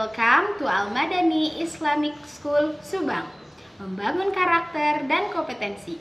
welcome to Al Madani Islamic School Subang. Membangun karakter dan kompetensi.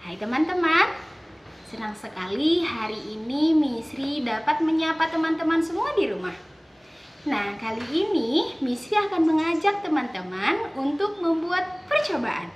Hai teman-teman, senang sekali hari ini Misri dapat menyapa teman-teman semua di rumah. Nah, kali ini Misri akan mengajak teman-teman untuk membuat percobaan.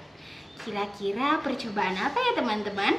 Kira-kira percobaan apa ya teman-teman?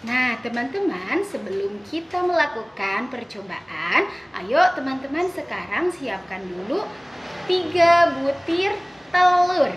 Nah, teman-teman, sebelum kita melakukan percobaan, ayo teman-teman sekarang siapkan dulu 3 butir telur.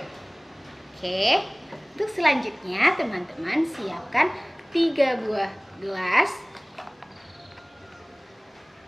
Oke. Untuk selanjutnya, teman-teman siapkan 3 buah gelas.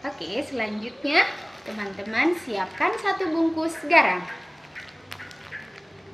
Oke, selanjutnya teman-teman siapkan satu bungkus garam.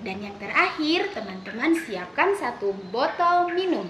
Dan yang terakhir, teman-teman siapkan satu botol minum.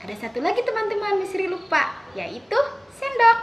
Ada satu lagi teman-teman Misri lupa, yaitu sendok.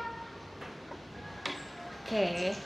Oke.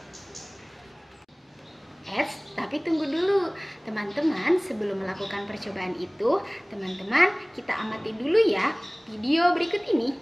Es, tapi tunggu dulu. Teman-teman, sebelum melakukan percobaan itu, teman-teman kita amati dulu ya video berikut ini.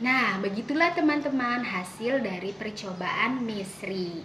Nah, begitulah teman-teman hasil dari percobaan Misri.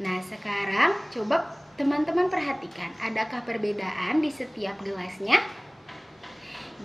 Nah, sekarang coba teman-teman perhatikan, adakah perbedaan di setiap gelasnya?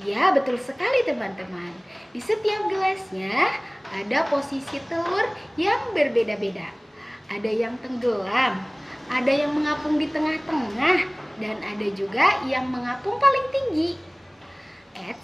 Ya, betul sekali teman-teman. Di setiap gelasnya ada posisi telur yang berbeda-beda. Ada yang tenggelam, ada yang mengapung di tengah-tengah, dan ada juga yang mengapung paling tinggi. Eh,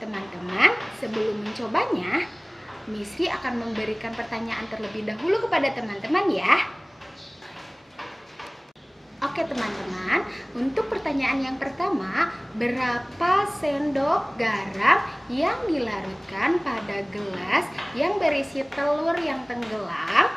teman-teman, sebelum mencobanya, Misri akan memberikan pertanyaan terlebih dahulu kepada teman-teman ya. Oke teman-teman, untuk pertanyaan yang pertama, berapa sendok garam yang dilarutkan pada gelas yang berisi telur yang tenggelam,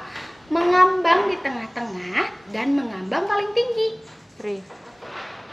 mengambang di tengah-tengah, dan mengambang paling tinggi? Three.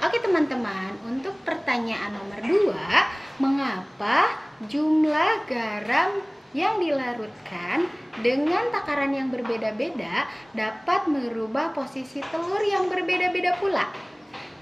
Oke teman-teman, untuk pertanyaan nomor dua, mengapa jumlah garam yang dilarutkan dengan takaran yang berbeda-beda dapat merubah posisi telur yang berbeda-beda pula.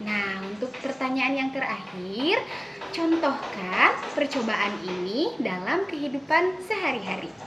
Nah, untuk pertanyaan yang terakhir, contohkan percobaan ini dalam kehidupan sehari-hari.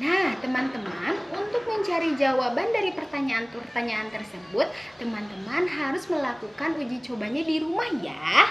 Nah, teman-teman, untuk mencari jawaban dari pertanyaan-pertanyaan tersebut, teman-teman harus melakukan uji cobanya di rumah ya.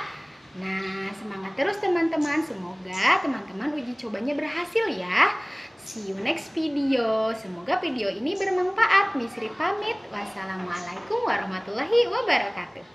Nah, semangat terus teman-teman. Semoga teman-teman uji cobanya berhasil ya. See you next video. Semoga video ini bermanfaat. Misri pamit. Wassalamualaikum warahmatullahi wabarakatuh.